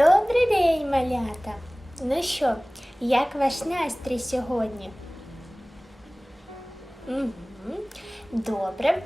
Добрий день, малята! Ну що, як ваш настрій сьогодні? Угу. Добре.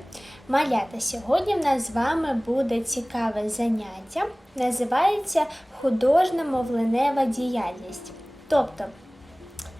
Малята, сьогодні в нас з вами буде цікаве заняття. Називається художня мовленева діяльність. Тобто,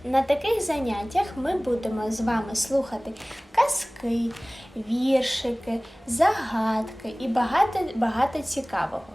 на таких заняттях ми будемо з вами слухати казки, віршики, загадки і багато, багато цікавого.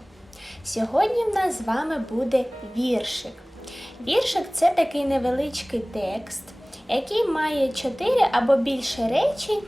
Сьогодні в нас з вами буде віршик. Віршик це такий невеличкий текст, який має чотири або більше речень.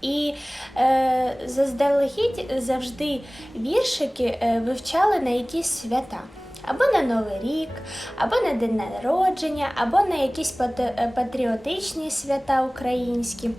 І е, заздалегідь завжди віршики е, вивчали на якісь свята. Або на Новий рік, або на день народження, або на якісь патріотичні свята українські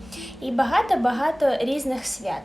і багато-багато різних свят.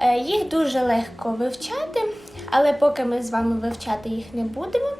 Е, Їх дуже легко вивчати, але поки ми з вами вивчати їх не будемо,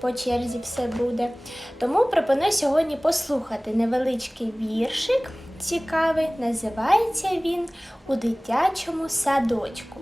по черзі все буде. Тому пропоную сьогодні послухати невеличкий віршик цікавий. Називається він У дитячому садочку.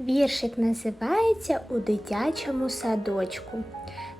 Віршик називається У дитячому садочку.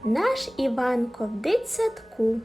Наш Іванко в дитсадку,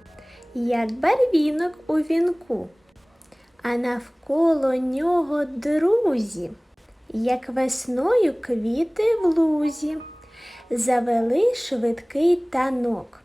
як барвінок у вінку, а навколо нього друзі, як весною квіти в лузі, завели швидкий танок,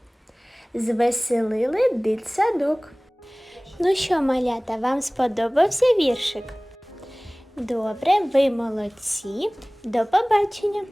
звеселили дитсадок. Ну що, малята, вам сподобався віршик? Добре, ви молодці. До побачення!